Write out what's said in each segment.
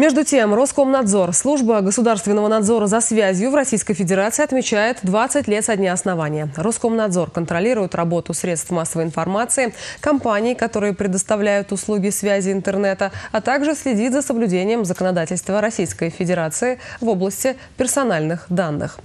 Между тем, Роскомнадзор, служба государственного надзора за связью в Российской Федерации отмечает 20 лет со дня основания. Роскомнадзор контролирует работу средств массовой информации, компаний, которые предоставляют услуги связи интернета, а также следит за соблюдением законодательства Российской Федерации в области персональных данных.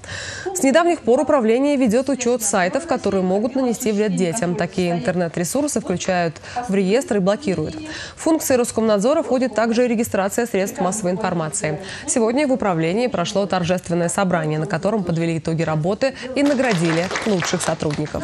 С недавних пор управление ведет учет сайтов, которые могут нанести вред детям. Такие интернет-ресурсы включают в реестр и блокируют. В функции Роскомнадзора входит также и регистрация средств массовой информации. Сегодня в управлении прошло торжественное собрание, на котором подвели итоги работы и наградили лучших сотрудников.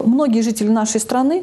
Многие жители нашей страны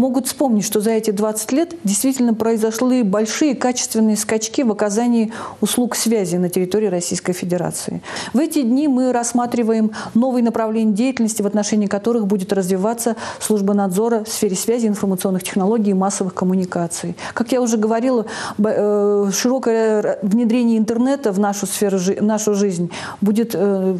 могут вспомнить, что за эти 20 лет действительно произошли большие качественные скачки в оказании услуг связи на территории Российской Федерации. В эти дни мы рассматриваем новые направления деятельности, в отношении которых будет развиваться служба надзора в сфере связи, информационных технологий и массовых коммуникаций. Как я уже говорила, э, широкое внедрение интернета в нашу сферу, в нашу жизнь будет э,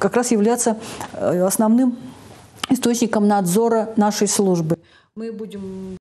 как раз являться э, основным источником надзора нашей службы. Мы будем